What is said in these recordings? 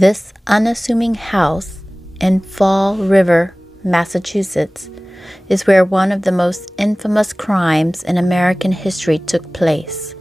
This unassuming house in Fall River, Massachusetts, is where one of the most infamous crimes in American history took place.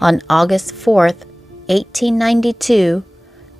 On August 4, 1892,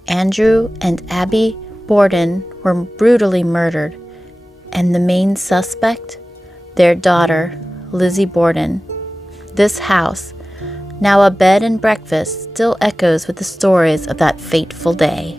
Andrew and Abby Borden were brutally murdered, and the main suspect, their daughter, Lizzie Borden. This house, now a bed and breakfast, still echoes with the stories of that fateful day.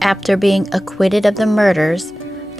After being acquitted of the murders,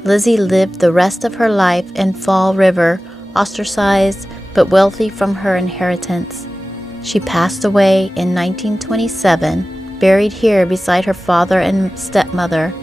Lizzie lived the rest of her life in Fall River, ostracized but wealthy from her inheritance. She passed away in 1927, buried here beside her father and stepmother,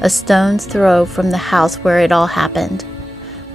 a stone's throw from the house where it all happened.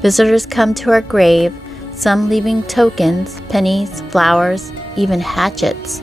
Visitors come to her grave, some leaving tokens, pennies, flowers, even hatchets,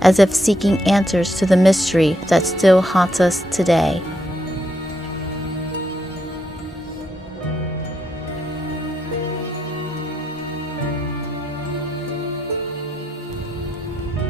as if seeking answers to the mystery that still haunts us today.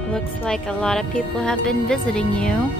Looks like a lot of people have been visiting you.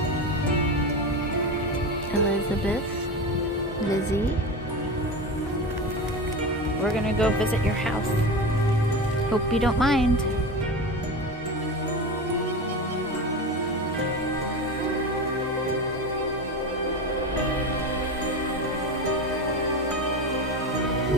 Elizabeth, Lizzie. We're gonna go visit your house. Hope you don't mind.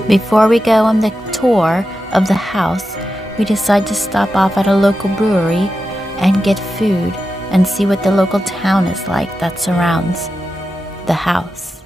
Before we go on the tour of the house, we decide to stop off at a local brewery and get food and see what the local town is like that surrounds the house.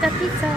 The pizza.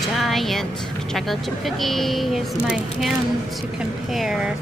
Giant chocolate chip cookie. Here's my hand to compare.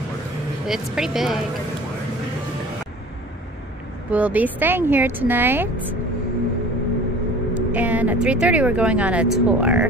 It's pretty big. We'll be staying here tonight. And at 3.30 we're going on a tour.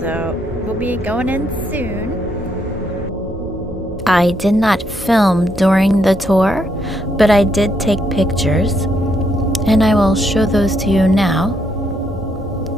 So we'll be going in soon. I did not film during the tour, but I did take pictures. And I will show those to you now.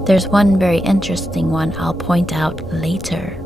There's one very interesting one I'll point out later.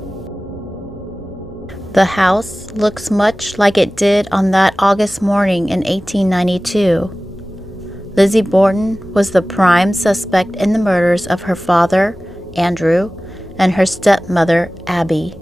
The house looks much like it did on that August morning in 1892. Lizzie Borden was the prime suspect in the murders of her father, Andrew, and her stepmother, Abby,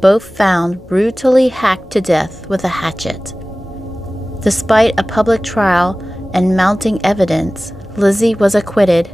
both found brutally hacked to death with a hatchet. Despite a public trial and mounting evidence, Lizzie was acquitted,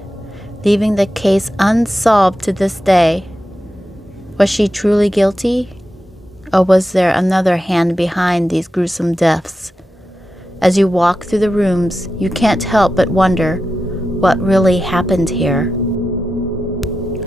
leaving the case unsolved to this day. Was she truly guilty? Or was there another hand behind these gruesome deaths? As you walk through the rooms, you can't help but wonder what really happened here.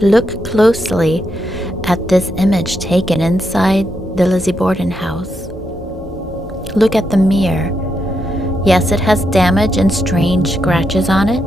Look closely at this image taken inside the Lizzie Borden house. Look at the mirror. Yes, it has damage and strange scratches on it,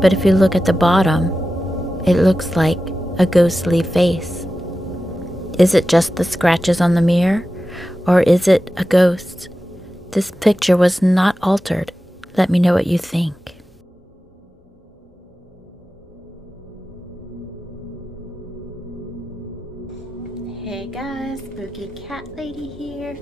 but if you look at the bottom, it looks like a ghostly face. Is it just the scratches on the mirror, or is it a ghost? This picture was not altered. Let me know what you think. Hey guys, Spooky Cat Lady here,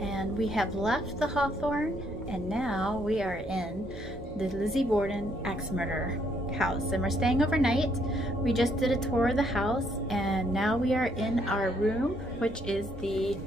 and we have left the Hawthorne, and now we are in the Lizzie Borden axe murder house, and we're staying overnight. We just did a tour of the house, and now we are in our room, which is the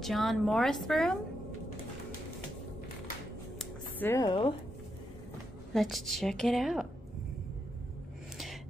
John Morse room. So, let's check it out.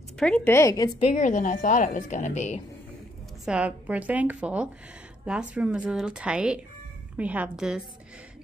It's pretty big. It's bigger than I thought it was gonna be. So we're thankful. Last room was a little tight. We have this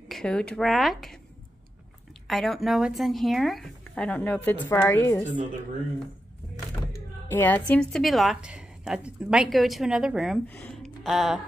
coat rack. I don't know what's in here. I don't know if it's I for our it's use. Another room. Yeah, it seems to be locked. That might go to another room. Uh,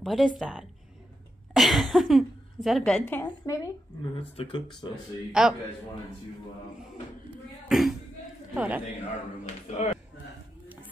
what is that? is that a bedpan, maybe? No, that's the cook stuff. So you Oh. guys wanted to uh, Hold do up. in our room like that.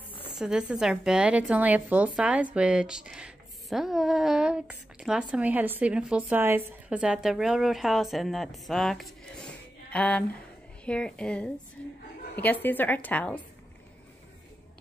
So this is our bed. It's only a full size, which sucks. Last time we had to sleep in a full size was at the railroad house, and that sucked. Um, here is, I guess these are our towels.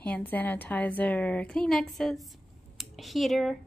Hand sanitizer, Kleenexes, heater.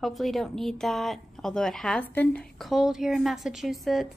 Hopefully don't need that, although it has been cold here in Massachusetts.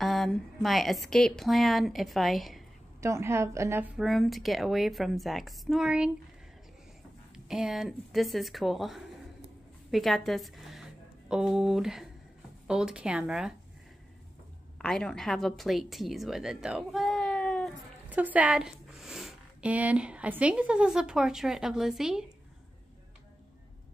Um, my escape plan, if I don't have enough room to get away from Zach snoring. And this is cool. We got this old, old camera. I don't have a plate to use with it though. Ah, so sad. And I think this is a portrait of Lizzie.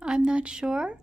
I'm not sure.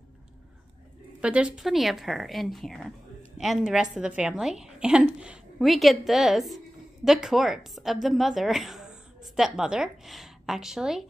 But there's plenty of her in here. And the rest of the family. And we get this. The corpse of the mother. stepmother, actually.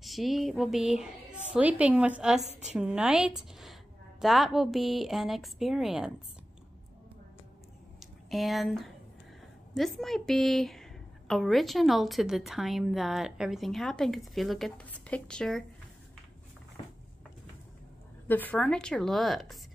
She will be sleeping with us tonight. That will be an experience. And this might be original to the time that everything happened because if you look at this picture, the furniture looks,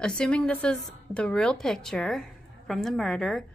assuming this is the real picture from the murder,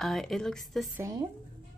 uh, it looks the same,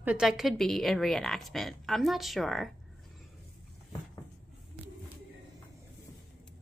but that could be a reenactment. I'm not sure.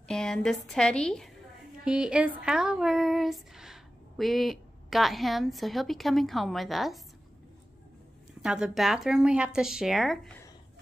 And this teddy, he is ours. We got him, so he'll be coming home with us. Now the bathroom we have to share,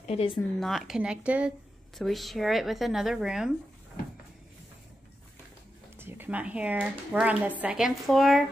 it is not connected, so we share it with another room. So you come out here, we're on the second floor,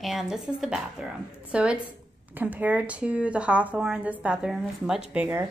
and this is the bathroom. So it's compared to the Hawthorne, this bathroom is much bigger.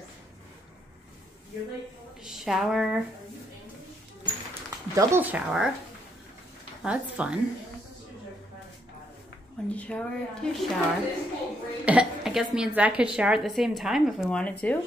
Shower, double shower. That's fun. One shower, two shower. I guess me and Zach could shower at the same time if we wanted to.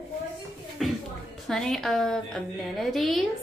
Plenty of amenities.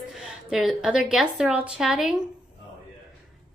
There's other guests they're all chatting.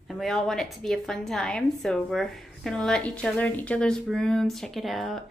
And we all want it to be a fun time, so we're gonna let each other in each other's rooms check it out.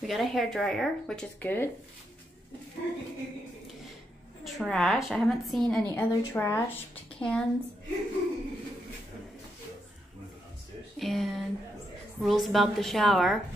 We got a hair dryer, which is good trash. I haven't seen any other trash cans. And rules about the shower.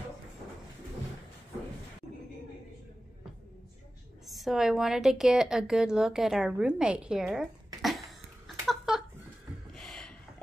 So I wanted to get a good look at our roommate here.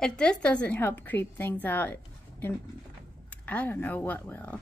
if this doesn't help creep things out, I don't know what will.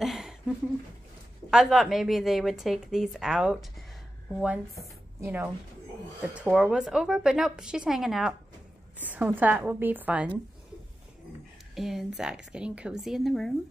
I thought maybe they would take these out once, you know, the tour was over. But nope, she's hanging out. So that will be fun. And Zach's getting cozy in the room.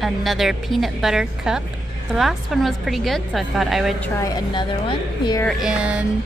Another peanut butter cup. The last one was pretty good, so I thought I would try another one here in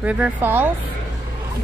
River Falls.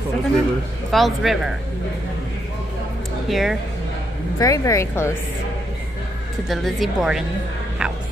Falls River. Falls River. Here, very, very close to the Lizzie Borden house.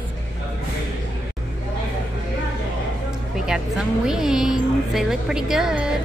We got some wings. They look pretty good.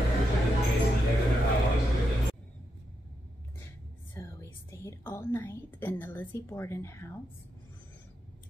So we stayed all night in the Lizzie Borden house.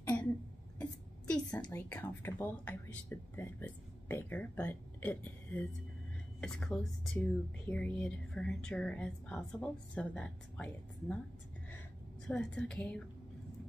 And it's decently comfortable. I wish the bed was bigger, but it is as close to period furniture as possible, so that's why it's not. So that's okay.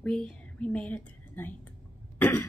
We we made it through the night.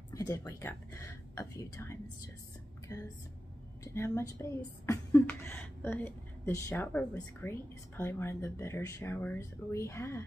I did wake up a few times just because didn't have much space. but the shower was great. It's probably one of the better showers we had.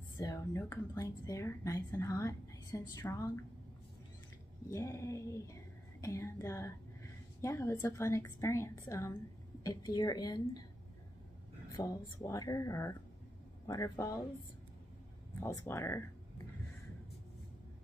So no complaints there. Nice and hot, nice and strong. Yay. And uh, yeah, it was a fun experience. Um, if you're in Falls Water or Waterfalls, Falls Water,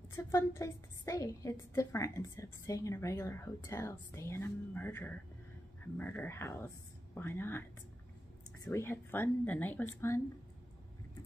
it's a fun place to stay. It's different. Instead of staying in a regular hotel, stay in a murder, a murder house. Why not? So we had fun. The night was fun.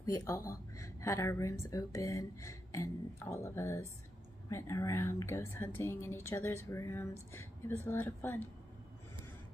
We all had our rooms open and all of us went around ghost hunting in each other's rooms. It was a lot of fun.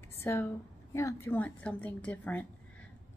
So yeah, if you want something different,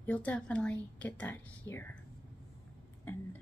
you'll definitely get that here. And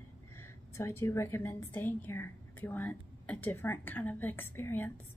so I do recommend staying here if you want a different kind of experience.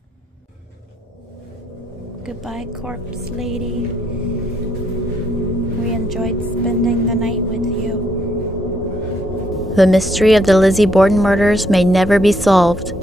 Goodbye, corpse lady. We enjoyed spending the night with you. The mystery of the Lizzie Borden murders may never be solved,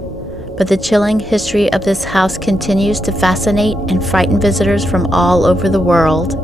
but the chilling history of this house continues to fascinate and frighten visitors from all over the world.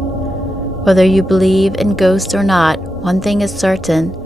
Whether you believe in ghosts or not, one thing is certain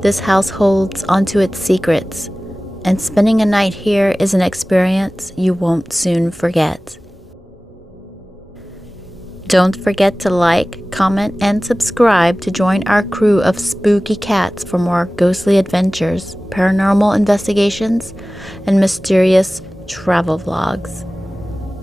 this house holds onto its secrets, and spending a night here is an experience you won't soon forget. Don't forget to like, comment, and subscribe to join our crew of spooky cats for more ghostly adventures, paranormal investigations, and mysterious travel vlogs.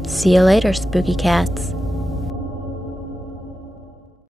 See you later, spooky cats.